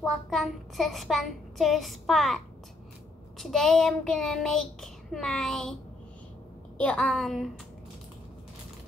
Welcome to Spencer's Spot. Today I'm gonna make my um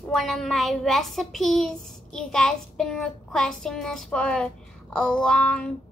one of my recipes. You guys been requesting this for a long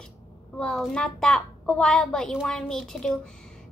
well not that a while but you wanted me to do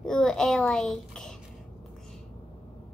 a like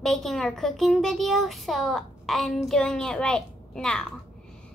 baking or cooking video so I'm doing it right now.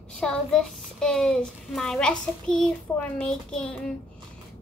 So this is my recipe for making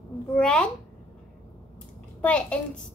bread, but instead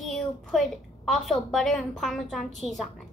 you put also butter and Parmesan cheese on it.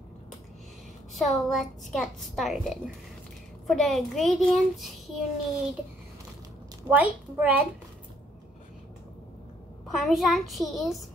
So let's get started. For the ingredients, you need white bread, Parmesan cheese,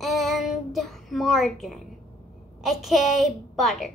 and margarine, aka butter.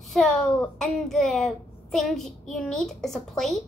So, and the things you need is a plate,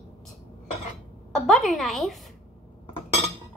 a butter knife,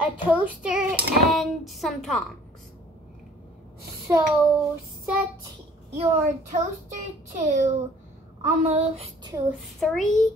a toaster, and some tongs. So, set your toaster to almost to three.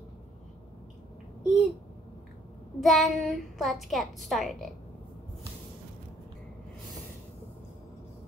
Then let's get started.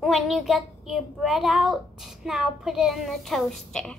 When you get your bread out, now put it in the toaster.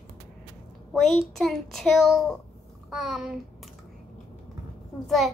Wait until um, the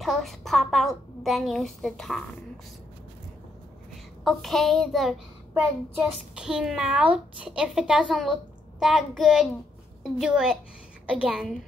toast pop out, then use the tongs. Okay, the bread just came out. If it doesn't look that good, do it again.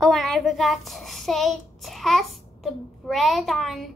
Oh, and I forgot to say, test the bread on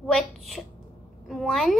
which one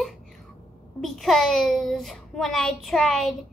because when I tried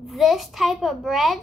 this type of bread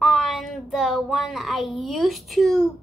on the one I used to,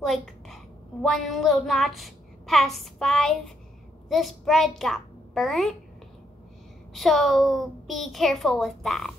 like one little notch past five, this bread got burnt. So be careful with that.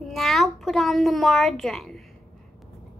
Now put on the margarine,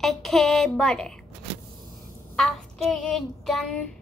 aka butter. After you're done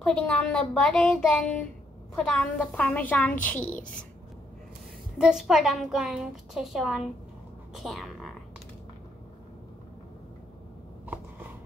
putting on the butter, then put on the Parmesan cheese. This part I'm going to show on camera.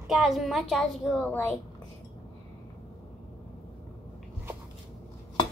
Get as much as you like.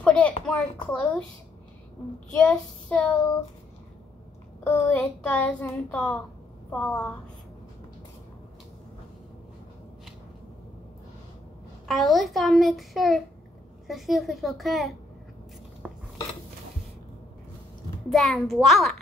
Put it more close just so oh, it doesn't fall, fall off. I look, I'll make sure Let's see if it's okay. Then voila.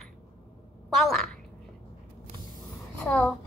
Voila. So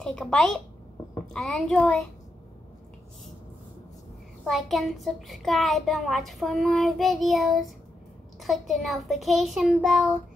take a bite and enjoy. Like and subscribe and watch for more videos. Click the notification bell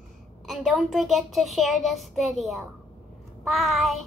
and don't forget to share this video. Bye.